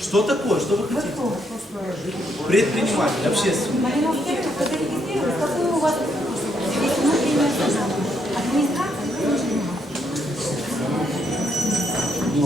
Что такое? Что вы хотите? Предприниматель, общественный.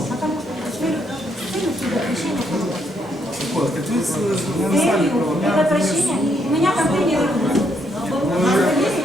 Потому что целью предотвращения коррупции. Какое? Так вы с- Целью национальный право. предотвращения, у меня контейнеры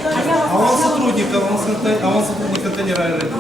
а я А он вас сотрудник, а он, а он сотрудник контейнера R1.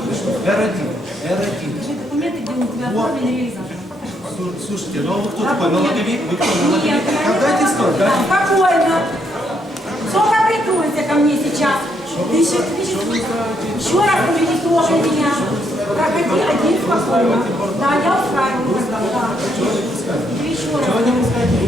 R1. R1. Покажи документы, где у тебя оформлен реализатор. Слу- Слушайте, ну а вы кто такой? Налоговик? Вы кто? Налоговик? Нет, я Так не дайте знаю. стой, дайте. Спокойно. Сколько прикроется ко мне сейчас? Ты еще, ты еще, еще раз не трогай меня. Проходи один спокойно. Да, я устраиваю разговор. Да. Ты еще раз.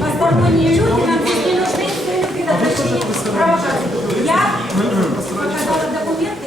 Посторонние люди нам здесь не нужны с целью предотвращения провокации. Я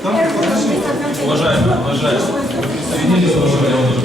Уважаемые, уважаемые, Присоединились, уважаемый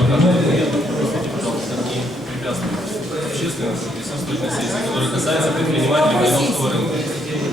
Общественность присутствует на сессии, которая касается предпринимателей военного рынка.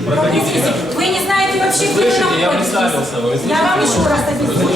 Проходите. Вы не знаете вообще, где вы. Я я вам еще раз объясню.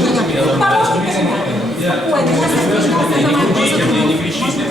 Помогите мне, не кричите.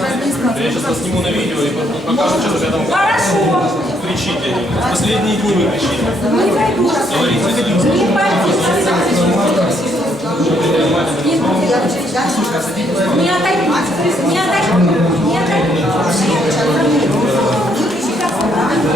Я сейчас вас сниму на видео и покажу, что рядом. Хорошо. Кричите. Последние дни вы кричите. Говорите.